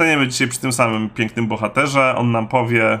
zostaniemy dzisiaj przy tym samym pięknym bohaterze. On nam powie,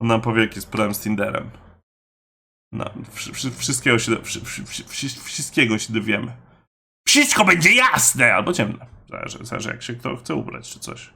on nam powie, jaki jest problem z Tinderem. No, wszy, wszy, wszystkiego, się, wszystkiego się dowiemy. Wszystko będzie jasne! Albo ciemne. Zależy, zależy jak się kto chce ubrać, czy coś.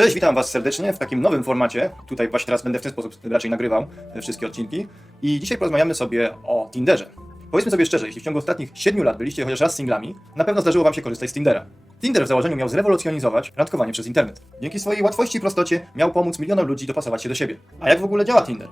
Cześć, witam Was serdecznie w takim nowym formacie. Tutaj właśnie teraz będę w ten sposób raczej nagrywał wszystkie odcinki. I dzisiaj porozmawiamy sobie o Tinderze. Powiedzmy sobie szczerze, jeśli w ciągu ostatnich 7 lat byliście chociaż raz singlami, na pewno zdarzyło Wam się korzystać z Tindera. Tinder w założeniu miał zrewolucjonizować randkowanie przez internet. Dzięki swojej łatwości i prostocie miał pomóc milionom ludzi dopasować się do siebie. A jak w ogóle działa Tinder?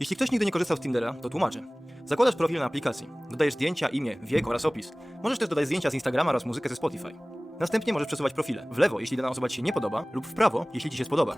Jeśli ktoś nigdy nie korzystał z Tindera, to tłumaczę. Zakładasz profil na aplikacji, dodajesz zdjęcia, imię, wiek oraz opis. Możesz też dodać zdjęcia z Instagrama oraz muzykę ze Spotify. Następnie możesz przesuwać profile w lewo, jeśli dana osoba Ci się nie podoba, lub w prawo, jeśli Ci się spodoba.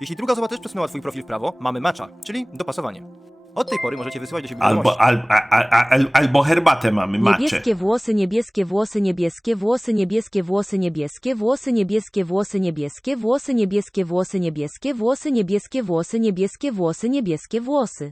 Jeśli druga osoba też przesunęła Twój profil w prawo, mamy matcha, czyli dopasowanie. Od tej pory możecie wysyłać do siebie Albo, wiadomości. al, a, a, a, albo herbatę mamy, macie. Niebieskie włosy, niebieskie włosy, niebieskie włosy, niebieskie włosy, niebieskie włosy, niebieskie włosy, niebieskie włosy, niebieskie włosy, niebieskie włosy, niebieskie włosy, niebieskie włosy, niebieskie włosy.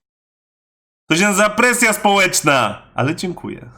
To się nazywa presja społeczna! Ale dziękuję.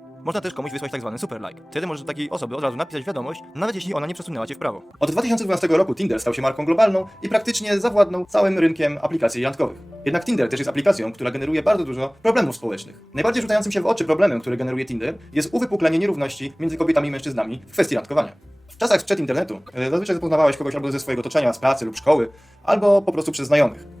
Można też komuś wysłać tak zwany super like. Wtedy możesz do takiej osoby od razu napisać wiadomość, nawet jeśli ona nie przesunęła Cię w prawo. Od 2012 roku Tinder stał się marką globalną i praktycznie zawładnął całym rynkiem aplikacji randkowych. Jednak Tinder też jest aplikacją, która generuje bardzo dużo problemów społecznych. Najbardziej rzucającym się w oczy problemem, który generuje Tinder, jest uwypuklenie nierówności między kobietami i mężczyznami w kwestii randkowania. W czasach sprzed internetu e, zazwyczaj zapoznawałeś kogoś albo ze swojego otoczenia, z pracy lub szkoły, albo po prostu przez znajomych.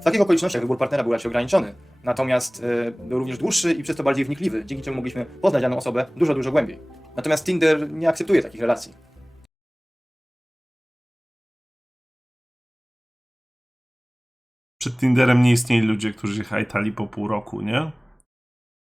W takich okolicznościach wybór partnera był raczej ograniczony, natomiast e, był również dłuższy i przez to bardziej wnikliwy, dzięki czemu mogliśmy poznać daną osobę dużo, dużo głębiej. Natomiast Tinder nie akceptuje takich relacji. Przed Tinderem nie istnieli ludzie, którzy się hajtali po pół roku, nie?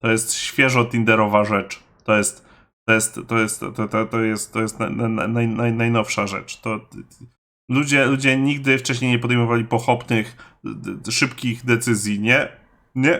To jest świeżo Tinderowa rzecz. To jest, to jest, to jest, to, to, to jest, to jest na, na, naj, naj, najnowsza rzecz. To, ludzie, ludzie nigdy wcześniej nie podejmowali pochopnych, szybkich decyzji, nie? Nie.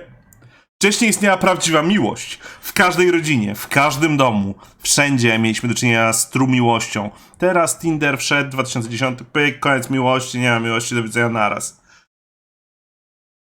Wcześniej istniała prawdziwa miłość. W każdej rodzinie, w każdym domu, wszędzie mieliśmy do czynienia z true miłością. Teraz Tinder wszedł, 2010, pyk, koniec miłości, nie ma miłości, do widzenia naraz.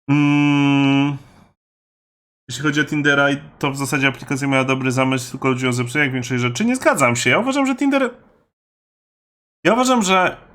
Mm. Jeśli chodzi o Tindera, to w zasadzie aplikacja miała dobry zamysł, tylko ludzie ją zepsuli jak większej rzeczy. Nie zgadzam się. Ja uważam, że Tinder. Ja uważam, że.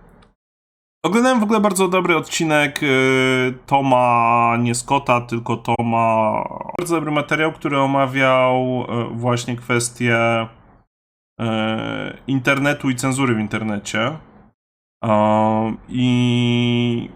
Oglądałem w ogóle bardzo dobry odcinek y, Toma, nie Scotta, tylko Toma. Bardzo dobry materiał, który omawiał y, właśnie kwestię y, internetu i cenzury w internecie. I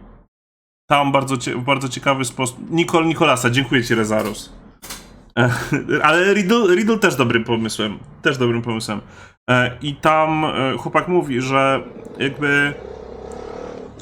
tam bardzo, w bardzo ciekawy sposób. Nicol Nicolasa, dziękuję ci, Rezarus. E, Ale Riddle, Riddle też dobrym pomysłem. Też dobrym pomysłem. E, I tam e, chłopak mówi, że jakby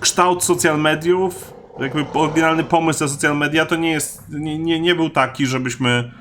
kształt social mediów, jakby oryginalny pomysł na social media to nie jest, nie, nie, nie był taki, żebyśmy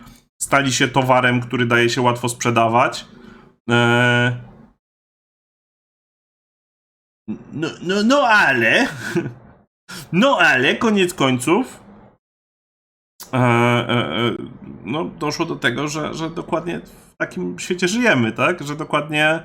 stali się towarem, który daje się łatwo sprzedawać. E, No, no, no ale. No ale koniec końców. E, e, no, doszło do tego, że, że dokładnie w takim świecie żyjemy, tak? Że dokładnie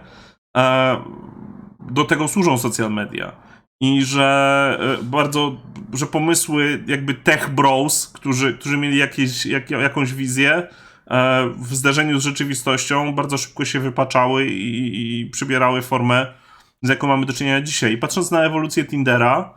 do tego służą social media. I że e, bardzo, że pomysły jakby tech bros, którzy, którzy mieli jakieś, jak, jakąś wizję, e, w zderzeniu z rzeczywistością bardzo szybko się wypaczały i, i przybierały formę, z jaką mamy do czynienia dzisiaj. Patrząc na ewolucję Tindera,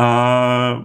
e,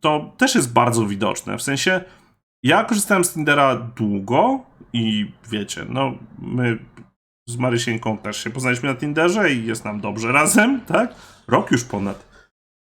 to też jest bardzo widoczne. W sensie, ja korzystałem z Tindera długo i wiecie, no my z Marysieńką też się poznaliśmy na Tinderze i jest nam dobrze razem, tak? Rok już ponad.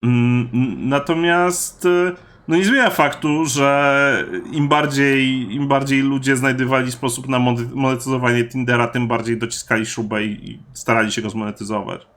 Mm, Natomiast e, no nie zmienia faktu, że im bardziej, im bardziej ludzie znajdowali sposób na monet- monetyzowanie Tindera, tym bardziej dociskali śrubę i, i starali się go zmonetyzować.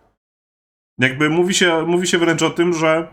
Jakby mówi się, mówi się wręcz o tym, że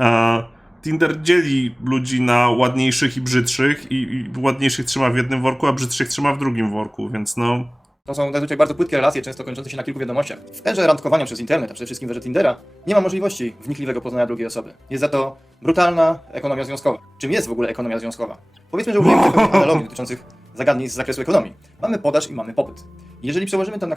e, Tinder dzieli ludzi na ładniejszych i brzydszych i, i ładniejszych trzyma w jednym worku, a brzydszych trzyma w drugim worku, więc no... To są zazwyczaj bardzo płytkie relacje, często kończące się na kilku wiadomościach. W erze randkowania przez internet, a przede wszystkim w erze Tindera, nie ma możliwości wnikliwego poznania drugiej osoby. Jest za to brutalna ekonomia związkowa. Czym jest w ogóle ekonomia związkowa? Powiedzmy, że użyjemy pewnych analogii dotyczących zagadnień z zakresu ekonomii. Mamy podaż i mamy popyt. Jeżeli przełożymy to na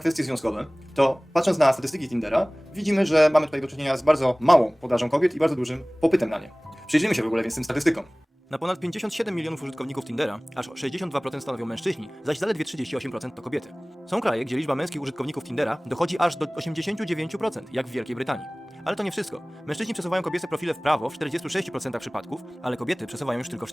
kwestie związkowe, to patrząc na statystyki Tindera, widzimy, że mamy tutaj do czynienia z bardzo małą podażą kobiet i bardzo dużym popytem na nie. Przyjrzyjmy się w ogóle więc tym statystykom. Na ponad 57 milionów użytkowników Tindera aż 62% stanowią mężczyźni, zaś zaledwie 38% to kobiety. Są kraje, gdzie liczba męskich użytkowników Tindera dochodzi aż do 89%, jak w Wielkiej Brytanii. Ale to nie wszystko. Mężczyźni przesuwają kobiece profile w prawo w 46% przypadków, ale kobiety przesuwają już tylko w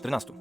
14%.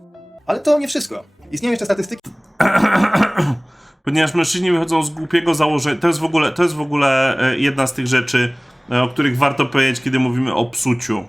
Ale to nie wszystko. Istnieją jeszcze statystyki, Ponieważ mężczyźni wychodzą z głupiego założenia. To jest w ogóle, to jest w ogóle e, jedna z tych rzeczy, e, o których warto powiedzieć, kiedy mówimy o psuciu.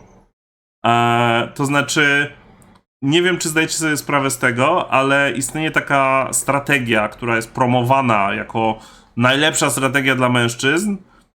E, to znaczy, nie wiem, czy zdajecie sobie sprawę z tego, ale istnieje taka strategia, która jest promowana jako najlepsza strategia dla mężczyzn,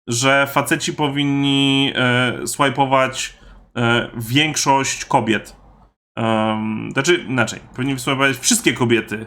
że faceci powinni e, swajpować e, większość kobiet. Um, znaczy, inaczej, powinni swajpować wszystkie kobiety e,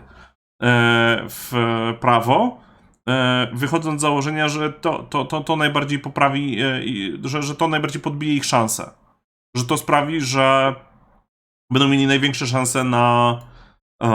w prawo, e, wychodząc z założenia, że to, to, to, to najbardziej poprawi, e, że, że to najbardziej podbije ich szanse. Że to sprawi, że będą mieli największe szanse na e,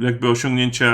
jakby osiągnięcie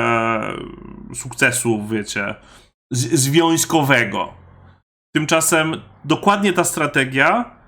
sukcesu, wiecie, z- związkowego. Tymczasem dokładnie ta strategia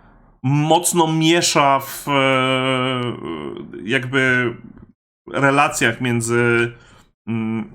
mocno miesza w e, jakby relacjach między. mm,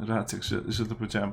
relacjach, że, że to powiedziałem.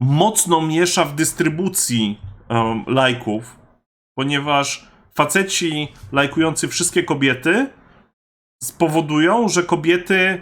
Mocno miesza w dystrybucji um, lajków, ponieważ faceci lajkujący wszystkie kobiety spowodują, że kobiety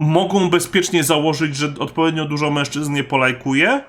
mogą bezpiecznie założyć, że odpowiednio dużo mężczyzn nie polajkuje,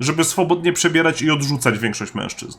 żeby swobodnie przebierać i odrzucać większość mężczyzn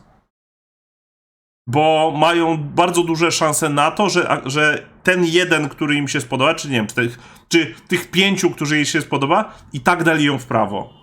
bo mają bardzo duże szanse na to, że, że ten jeden, który im się spodoba, czy nie wiem, czy tych, czy tych pięciu, którzy jej się spodoba, i tak dali ją w prawo.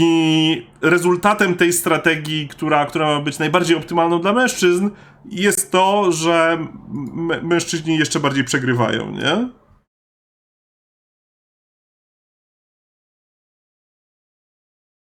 I rezultatem tej strategii, która, która ma być najbardziej optymalną dla mężczyzn, jest to, że mężczyźni jeszcze bardziej przegrywają, nie?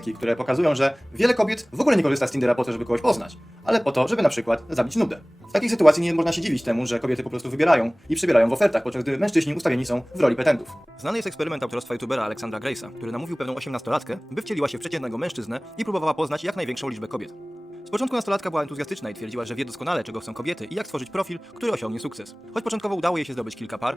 Które pokazują, że wiele kobiet w ogóle nie korzysta z Tindera po to, żeby kogoś poznać, ale po to, żeby na przykład zabić nudę. W takiej sytuacji nie można się dziwić temu, że kobiety po prostu wybierają i przybierają w ofertach, podczas gdy mężczyźni ustawieni są w roli petentów. Znany jest eksperyment autorstwa youtubera Aleksandra Grace'a, który namówił pewną 18-latkę, by wcieliła się w przeciętnego mężczyznę i próbowała poznać jak największą liczbę kobiet. Z początku nastolatka była entuzjastyczna i twierdziła, że wie doskonale, czego chcą kobiety i jak stworzyć profil, który osiągnie sukces. Choć początkowo udało jej się zdobyć kilka par,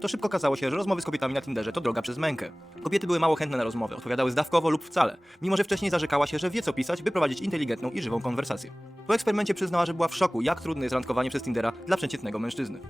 to szybko okazało się, że rozmowy z kobietami na Tinderze to droga przez mękę. Kobiety były mało chętne na rozmowy, odpowiadały zdawkowo lub wcale, mimo że wcześniej zarzekała się, że wie co pisać, by prowadzić inteligentną i żywą konwersację. Po eksperymencie przyznała, że była w szoku, jak trudne jest randkowanie przez Tindera dla przeciętnego mężczyzny.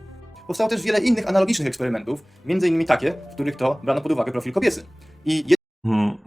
Powstało też wiele innych analogicznych eksperymentów, między innymi takie, w których to brano pod uwagę profil kobiecy. I Hmm.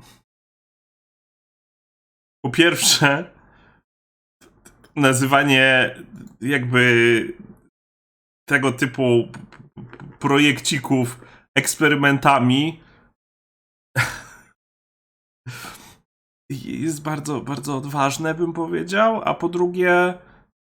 Po pierwsze, nazywanie jakby tego typu projekcików eksperymentami jest bardzo, bardzo odważne, bym powiedział. A po drugie,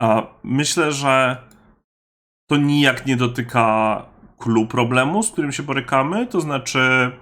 a myślę, że to nijak nie dotyka clue problemu, z którym się borykamy. To znaczy,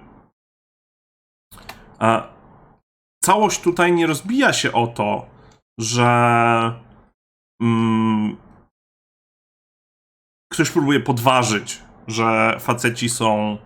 a całość tutaj nie rozbija się o to, że mm, ktoś próbuje podważyć, że faceci są,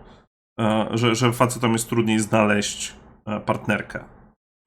e, że, że facetom jest trudniej znaleźć e, partnerkę.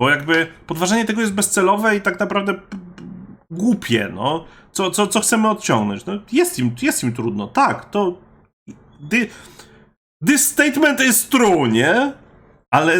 Bo jakby podważenie tego jest bezcelowe i tak naprawdę głupie, no. Co, co, co chcemy odciągnąć? No, jest, im, jest im trudno, tak, to... Thi, this statement is true, nie? Ale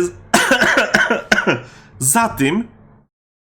za tym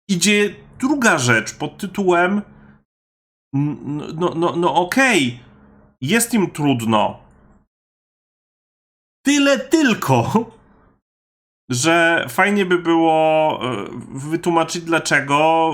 idzie druga rzecz pod tytułem no, no, no okej, jest im trudno. Tyle tylko, że fajnie by było e, wytłumaczyć dlaczego,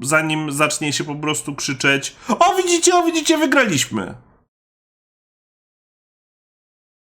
zanim zacznie się po prostu krzyczeć o widzicie, o widzicie, wygraliśmy.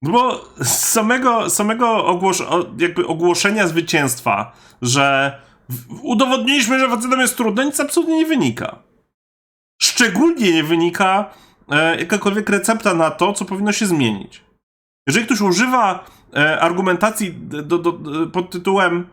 No Bo z samego, samego ogłos jakby ogłoszenia zwycięstwa, że udowodniliśmy, że facetom jest trudno, nic absolutnie nie wynika. Szczególnie nie wynika e, jakakolwiek recepta na to, co powinno się zmienić. Jeżeli ktoś używa e, argumentacji do, do, do, pod tytułem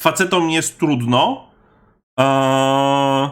facetom jest trudno, e,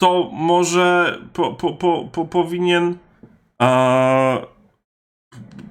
to może po, po, po, po, powinien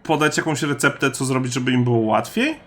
podać jakąś receptę, co zrobić, żeby im było łatwiej?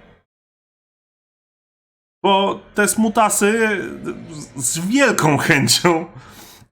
Bo te smutasy z- wielką chęcią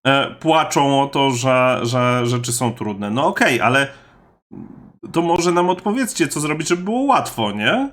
e, płaczą o to, że, że rzeczy są trudne. No okej, ale to może nam odpowiedzcie, co zrobić, żeby było łatwo, nie?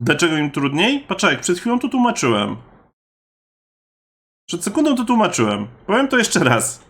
Dlaczego im trudniej? Patrzaj, przed chwilą to tłumaczyłem. Przed sekundą to tłumaczyłem. Powiem to jeszcze raz.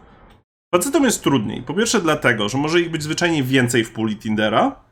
Facetom jest trudniej. Po pierwsze dlatego, że może ich być zwyczajnie więcej w puli Tindera,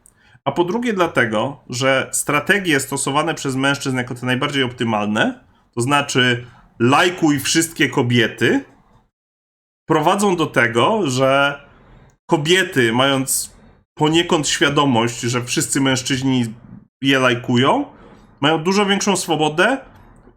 a po drugie dlatego, że strategie stosowane przez mężczyzn jako te najbardziej optymalne, to znaczy lajkuj wszystkie kobiety, prowadzą do tego, że kobiety, mając poniekąd świadomość, że wszyscy mężczyźni je lajkują, mają dużo większą swobodę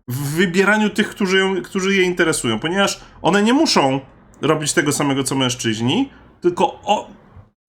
w wybieraniu tych, którzy, którzy je interesują, ponieważ one nie muszą robić tego samego co mężczyźni, tylko o,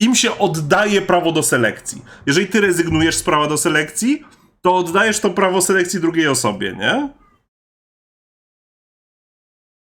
im się oddaje prawo do selekcji. Jeżeli ty rezygnujesz z prawa do selekcji, to oddajesz to prawo selekcji drugiej osobie, nie?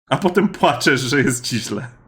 A potem płaczesz, że jest źle.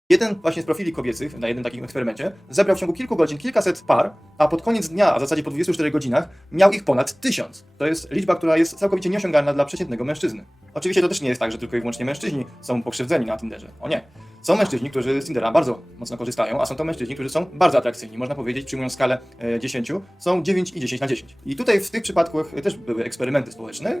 Jeden właśnie z profili kobiecych na jednym takim eksperymencie zebrał w ciągu kilku godzin kilkaset par, a pod koniec dnia, a w zasadzie po 24 godzinach, miał ich ponad tysiąc. To jest liczba, która jest całkowicie nieosiągalna dla przeciętnego mężczyzny. Oczywiście to też nie jest tak, że tylko i wyłącznie mężczyźni są pokrzywdzeni na Tinderze. O nie. Są mężczyźni, którzy z Tindera bardzo mocno korzystają, a są to mężczyźni, którzy są bardzo atrakcyjni. Można powiedzieć, przyjmując skalę e, 10, są 9 i 10 na 10. I tutaj w tych przypadkach e, też były eksperymenty społeczne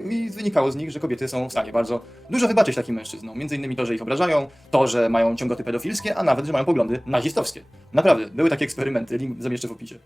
i wynikało z nich, że kobiety są w stanie bardzo dużo wybaczyć takim mężczyznom. Między innymi to, że ich obrażają, to, że mają ciągoty pedofilskie, a nawet, że mają poglądy nazistowskie. Naprawdę, były takie eksperymenty, link zamieszczę w opisie.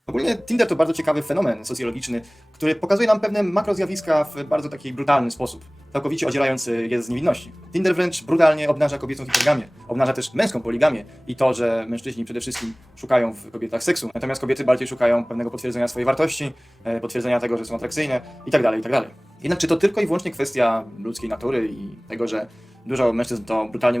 Ogólnie Tinder to bardzo ciekawy fenomen socjologiczny, który pokazuje nam pewne makrozjawiska w bardzo taki brutalny sposób, całkowicie odzierając je z niewinności. Tinder wręcz brutalnie obnaża kobiecą hipergamię, obnaża też męską poligamię i to, że mężczyźni przede wszystkim szukają w kobietach seksu, natomiast kobiety bardziej szukają pewnego potwierdzenia swojej wartości, e, potwierdzenia tego, że są atrakcyjne itd., itd. Jednak czy to tylko i wyłącznie kwestia ludzkiej natury i tego, że dużo mężczyzn to brutalnie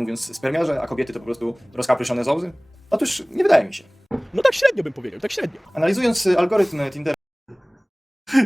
mówiąc spermiarze, a kobiety to po prostu rozkapryszone zołzy? Otóż nie wydaje mi się. No tak średnio bym powiedział, tak średnio. Analizując y, algorytm Tindera,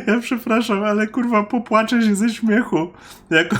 Ja przepraszam, ale kurwa popłaczę się ze śmiechu. Jako...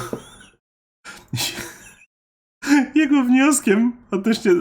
Jego wnioskiem odnośnie...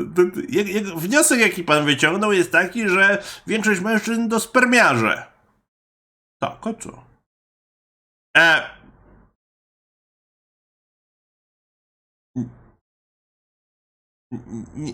Jego wniosek, jaki pan wyciągnął, jest taki, że większość mężczyzn to spermiarze. Tak, a co? E...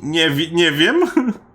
Nie, wi- nie wiem.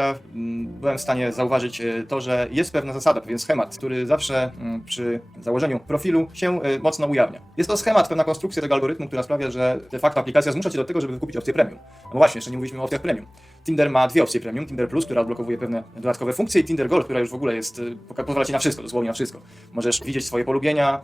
mm, byłem w stanie zauważyć e, to, że jest pewna zasada, pewien schemat, który zawsze mm, przy założeniu profilu się e, mocno ujawnia. Jest to schemat, pewna konstrukcja tego algorytmu, która sprawia, że de facto aplikacja zmusza cię do tego, żeby wykupić opcję premium. No właśnie, jeszcze nie mówiliśmy o opcjach premium. Tinder ma dwie opcje premium, Tinder Plus, która odblokowuje pewne dodatkowe funkcje i Tinder Gold, która już w ogóle jest, e, pozwala ci na wszystko, dosłownie na wszystko. Możesz widzieć swoje polubienia,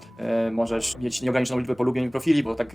możesz mieć nieograniczoną liczbę polubień profili, bo tak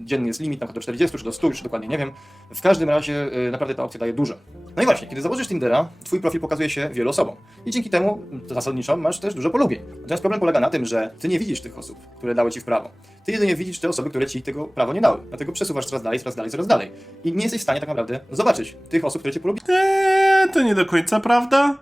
dzienny jest limit, na do 40 czy do 100, już dokładnie nie wiem. W każdym razie naprawdę ta opcja daje dużo. No i właśnie, kiedy założysz Tindera, twój profil pokazuje się wielu osobom. I dzięki temu, zasadniczo, masz też dużo polubień. Natomiast problem polega na tym, że ty nie widzisz tych osób, które dały ci w prawo. Ty jedynie widzisz te osoby, które ci tego prawo nie dały. Dlatego przesuwasz coraz dalej, coraz dalej, coraz dalej. I nie jesteś w stanie tak naprawdę zobaczyć tych osób, które cię polubiły. Eee, to nie do końca prawda.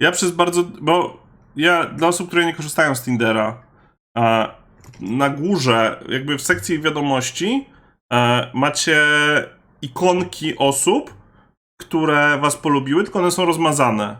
Ja przez bardzo. Bo ja dla osób, które nie korzystają z Tindera, na górze, jakby w sekcji wiadomości, e, macie ikonki osób, które was polubiły, tylko one są rozmazane.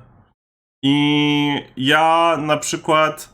I ja na przykład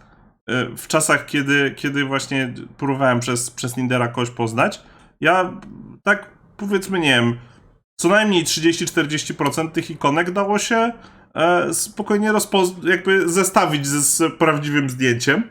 e, w czasach, kiedy, kiedy właśnie próbowałem przez, przez Tindera kogoś poznać, ja tak powiedzmy, nie wiem, co najmniej 30-40% tych ikonek dało się e, spokojnie rozpoz- jakby zestawić z, z prawdziwym zdjęciem.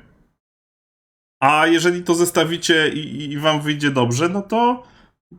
A jeżeli to zestawicie i, i- wam wyjdzie dobrze, no to,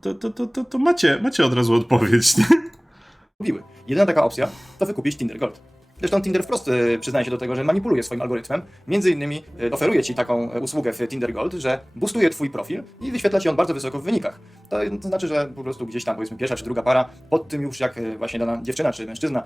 to, to, to, to macie, macie od razu odpowiedź. Nie? Lubiły. Jedyna taka opcja to wykupić Tinder Gold. Zresztą Tinder wprost e, przyznaje się do tego, że manipuluje swoim algorytmem. Między innymi e, oferuje ci taką e, usługę w Tinder Gold, że boostuje twój profil i wyświetla ci on bardzo wysoko w wynikach. To, znaczy, że po prostu gdzieś tam powiedzmy pierwsza czy druga para, pod tym już jak właśnie dana dziewczyna czy mężczyzna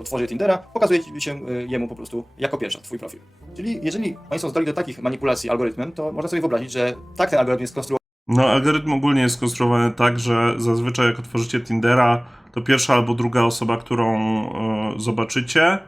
otworzy Tindera, pokazuje ci się jemu po prostu jako pierwsza twój profil. Czyli jeżeli oni są zdolni do takich manipulacji algorytmem, to można sobie wyobrazić, że tak ten algorytm jest skonstruowany, No, algorytm ogólnie jest skonstruowany tak, że zazwyczaj jak otworzycie Tindera, to pierwsza albo druga osoba, którą e, zobaczycie,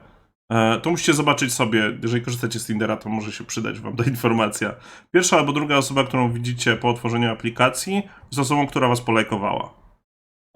e, to musicie zobaczyć sobie, jeżeli korzystacie z Tindera, to może się przydać wam ta informacja. Pierwsza albo druga osoba, którą widzicie po otworzeniu aplikacji, jest osobą, która was polajkowała.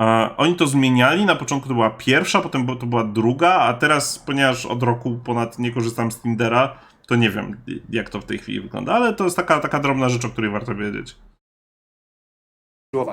E, oni to zmieniali, na początku to była pierwsza, potem to była druga, a teraz, ponieważ od roku ponad nie korzystam z Tindera, to nie wiem, jak to w tej chwili wygląda, ale to jest taka, taka drobna rzecz, o której warto wiedzieć.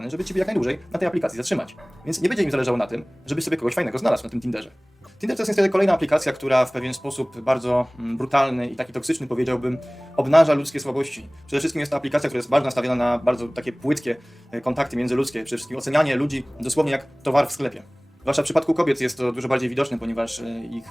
Żeby ciebie jak najdłużej na tej aplikacji zatrzymać. Więc nie będzie im zależało na tym, żebyś sobie kogoś fajnego znalazł na tym Tinderze. Tinder to jest niestety kolejna aplikacja, która w pewien sposób bardzo mm, brutalny i taki toksyczny powiedziałbym, obnaża ludzkie słabości. Przede wszystkim jest to aplikacja, która jest bardzo nastawiona na bardzo takie płytkie e, kontakty międzyludzkie, przede wszystkim ocenianie ludzi dosłownie jak towar w sklepie. Zwłaszcza w przypadku kobiet jest to dużo bardziej widoczne, ponieważ e, ich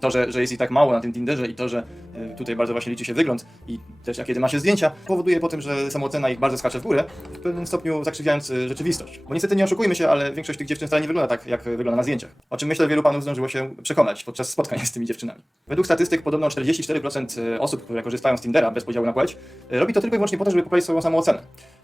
to, że, że jest ich tak mało na tym Tinderze i to, że e, tutaj bardzo właśnie liczy się wygląd i też jak kiedy ma się zdjęcia, powoduje po tym, że samoocena ich bardzo skacze w górę, w pewnym stopniu zakrzywiając e, rzeczywistość. Bo niestety nie oszukujmy się, ale większość tych dziewczyn wcale nie wygląda tak, jak wygląda na zdjęciach. O czym myślę wielu panów zdążyło się przekonać podczas spotkań z tymi dziewczynami. Według statystyk podobno 44% osób, które korzystają z Tindera bez podziału na płeć, robi to tylko i wyłącznie po to, żeby poprawić swoją samoocenę.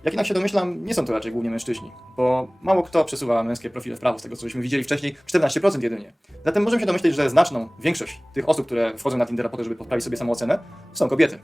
Jak jednak się domyślam, nie są to raczej głównie mężczyźni, bo mało kto przesuwa męskie profile w prawo, z tego co widzieli wcześniej, 14% jedynie. Zatem możemy się domyśleć, że znaczną większość tych osób, które wchodzą na Tindera po to, żeby poprawić sobie samoocenę, są kobiety.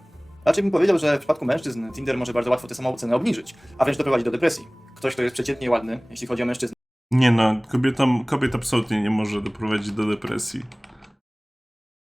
Raczej bym powiedział, że w przypadku mężczyzn Tinder może bardzo łatwo tę samoocenę obniżyć, a wręcz doprowadzić do depresji. Ktoś, kto jest przeciętnie ładny, jeśli chodzi o mężczyzn, Nie no, kobietom, kobiet absolutnie nie może doprowadzić do depresji.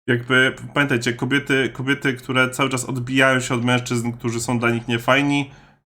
Jakby, pamiętajcie, kobiety, kobiety, które cały czas odbijają się od mężczyzn, którzy są dla nich niefajni,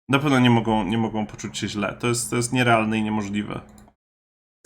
na pewno nie mogą, nie mogą poczuć się źle. To jest, to jest nierealne i niemożliwe.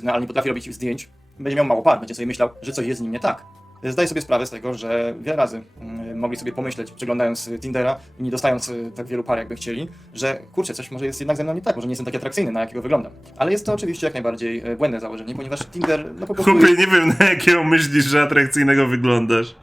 ale nie potrafi robić zdjęć, będzie miał mało par, będzie sobie myślał, że coś jest z nim nie tak. Zdaję sobie sprawę z tego, że wiele razy mm, mogli sobie pomyśleć, przeglądając Tindera i nie dostając y, tak wielu par, jakby chcieli, że kurczę, coś może jest jednak ze mną nie tak, może nie jestem taki atrakcyjny, na jakiego wyglądam. Ale jest to oczywiście jak najbardziej y, błędne założenie, ponieważ Tinder no po prostu Chłopie, nie wiem na jakiego myślisz, że atrakcyjnego wyglądasz.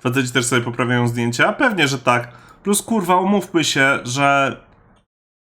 Faceci też sobie poprawiają zdjęcia? Pewnie, że tak. Plus kurwa, umówmy się, że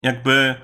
jakby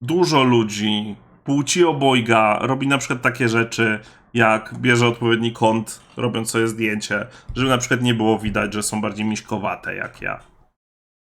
dużo ludzi płci obojga robi na przykład takie rzeczy, jak bierze odpowiedni kąt, robiąc sobie zdjęcie, żeby na przykład nie było widać, że są bardziej miśkowate jak ja.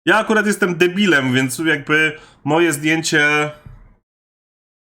Ja akurat jestem debilem, więc jakby moje zdjęcie.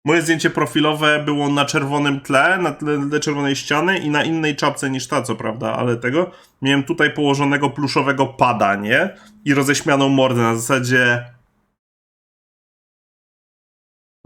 Moje zdjęcie profilowe było na czerwonym tle, na tle, czerwonej ściany i na innej czapce niż ta, co prawda, ale tego. Miałem tutaj położonego pluszowego pada, nie? I roześmianą mordę na zasadzie.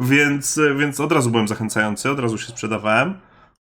Więc, więc od razu byłem zachęcający, od razu się sprzedawałem.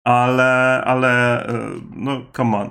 Ale, ale, e, no, come on.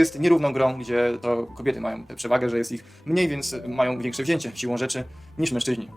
jest nierówną grą, gdzie to kobiety mają przewagę, że jest ich mniej, więc mają większe wzięcie siłą rzeczy niż mężczyźni.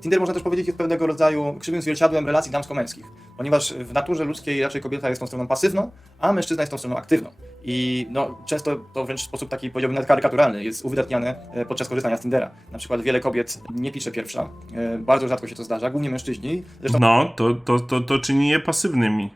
Tinder można też powiedzieć jest pewnego rodzaju krzywym zwierciadłem relacji damsko-męskich, ponieważ w naturze ludzkiej raczej kobieta jest tą stroną pasywną, a mężczyzna jest tą stroną aktywną. I no, często to wręcz w sposób taki powiedziałbym nawet karykaturalny jest uwydatniane e, podczas korzystania z Tindera. Na przykład wiele kobiet nie pisze pierwsza, e, bardzo rzadko się to zdarza, głównie mężczyźni. Zresztą No, to, to, to, to czyni je pasywnymi.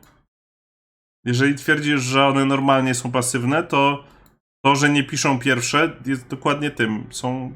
Jeżeli twierdzisz, że one normalnie są pasywne, to to, że nie piszą pierwsze, jest dokładnie tym. Są.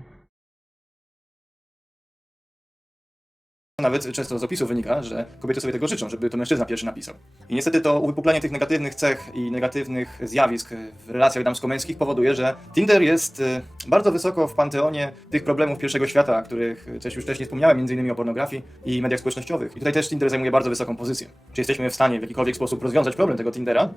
Nawet często z opisu wynika, że kobiety sobie tego życzą, żeby to mężczyzna pierwszy napisał. I niestety to uwypuklenie tych negatywnych cech i negatywnych zjawisk w relacjach damsko-męskich powoduje, że Tinder jest y, bardzo wysoko w panteonie tych problemów pierwszego świata, których też już wcześniej wspomniałem, m.in. o pornografii i mediach społecznościowych. I tutaj też Tinder zajmuje bardzo wysoką pozycję. Czy jesteśmy w stanie w jakikolwiek sposób rozwiązać problem tego Tindera?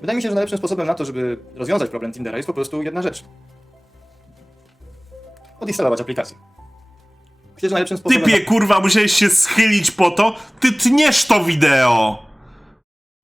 Wydaje mi się, że najlepszym sposobem na to, żeby rozwiązać problem Tindera jest po prostu jedna rzecz. Odinstalować aplikację. Że najlepszym sposobem... Typie, kurwa, musiałeś się schylić po to. Ty tniesz to wideo.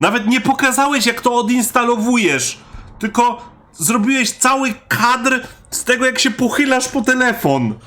Nawet nie pokazałeś, jak to odinstalowujesz. Tylko zrobiłeś cały kadr z tego, jak się pochylasz po telefon.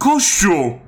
Kościu!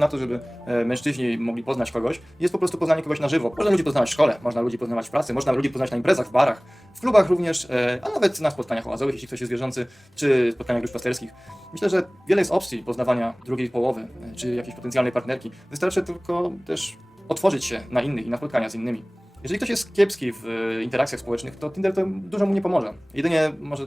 Na to, żeby e, mężczyźni mogli poznać kogoś, jest po prostu poznanie kogoś na żywo. Można ludzi poznawać w szkole, można ludzi poznawać w pracy, można ludzi poznać na imprezach, w barach, w klubach również, e, a nawet na spotkaniach oazowych, jeśli ktoś jest wierzący, czy spotkaniach duszpasterskich. Myślę, że wiele jest opcji poznawania drugiej połowy, e, czy jakiejś potencjalnej partnerki. Wystarczy tylko też otworzyć się na innych i na spotkania z innymi. Jeżeli ktoś jest kiepski w e, interakcjach społecznych, to Tinder to dużo mu nie pomoże. Jedynie może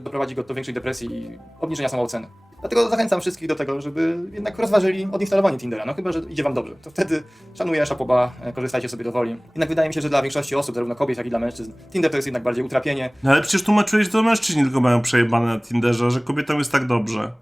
doprowadzić go do większej depresji i obniżenia samooceny. Dlatego zachęcam wszystkich do tego, żeby jednak rozważyli odinstalowanie Tindera. No chyba, że idzie wam dobrze. To wtedy szanuję szapoba, e, korzystajcie sobie do woli. Jednak wydaje mi się, że dla większości osób, zarówno kobiet, jak i dla mężczyzn, Tinder to jest jednak bardziej utrapienie. No ale przecież tłumaczyłeś, że to mężczyźni tylko mają przejebane na Tinderze, że kobietom jest tak dobrze.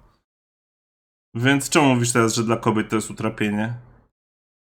Więc czemu mówisz teraz, że dla kobiet to jest utrapienie?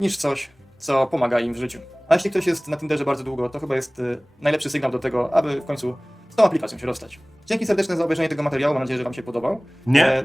niż coś, co pomaga im w życiu. A jeśli ktoś jest na Tinderze bardzo długo, to chyba jest y, najlepszy sygnał do tego, aby w końcu z tą aplikacją się rozstać. Dzięki serdeczne za obejrzenie tego materiału, mam nadzieję, że Wam się podobał. Nie? E,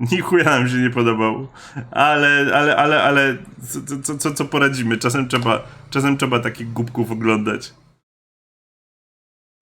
Ni chuja nam się nie podobał. Ale, ale, ale, ale co, co, co, co poradzimy? Czasem trzeba, czasem trzeba takich głupków oglądać.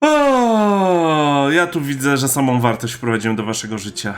O, ja tu widzę, że samą wartość wprowadziłem do waszego życia.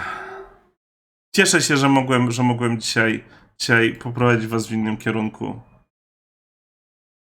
Cieszę się, że mogłem, że mogłem dzisiaj, dzisiaj poprowadzić was w innym kierunku.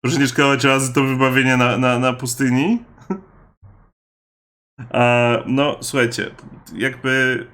Że nie szkoła razy to wybawienie na, na, na pustyni. A, no, słuchajcie, jakby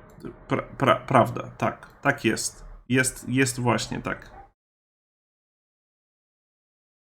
pra, pra, prawda, tak, tak jest. Jest, jest właśnie tak.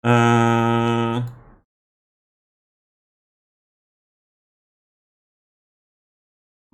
Eee...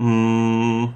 Mm.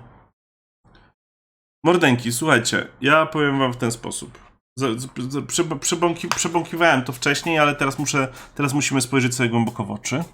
Mordeńki, słuchajcie, ja powiem wam w ten sposób. Z- z- z- przeb- Przebąki, przebąkiwałem to wcześniej, ale teraz muszę, teraz musimy spojrzeć sobie głęboko w oczy.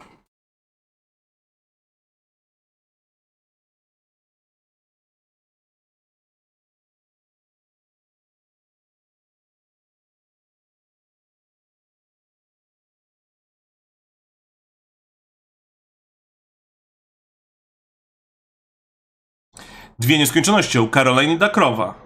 Dwie nieskończoności u Caroline Dakrowa.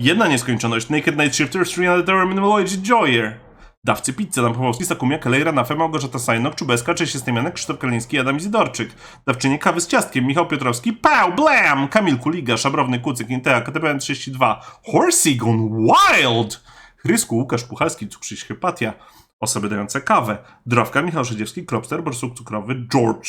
Jedna nieskończoność Naked Night Shifter, 300 Hour Minimum Wage Joyer. Dawcy pizzy Adam Pawłowski, Sakumia, Kelejra, Nafe, Małgorzata Sajnok, Czubeska, Cześć Jestemianek, Krzysztof Kaliński, Adam Izidorczyk. Dawczynie kawy z ciastkiem, Michał Piotrowski, Pau, Blam, Kamil Kuliga, Szabrowny, Kucyk, Intea, KTPN 32, Horsey Gone Wild, Chrysku, Łukasz Puchalski, Cukrzyś Hypatia, Osoby dające kawę, Drowka, Michał Szydziewski, Klopster, Borsuk Cukrowy, George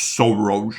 Soros,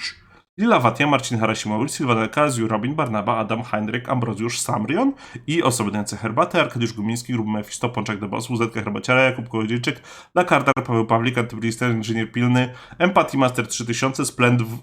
Lila Watia, Marcin Harasimowicz, Sylwana Kaziu, Robin Barnaba, Adam Heinrich, Ambrozjusz Samrion i osoby dające herbatę, Arkadiusz Gumiński, Gruby Mefisto, Pączek de Boss, Wuzetka Herbaciara, Jakub Kołodziejczyk, Lakardar, Paweł Pawlik, Antyblister, Inżynier Pilny, Empathy Master 3000, Splend, w-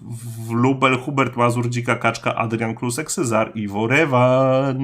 w- Lubel, Hubert Mazur, Dzika Kaczka, Adrian Klusek, Cezar, Iwo Rewan.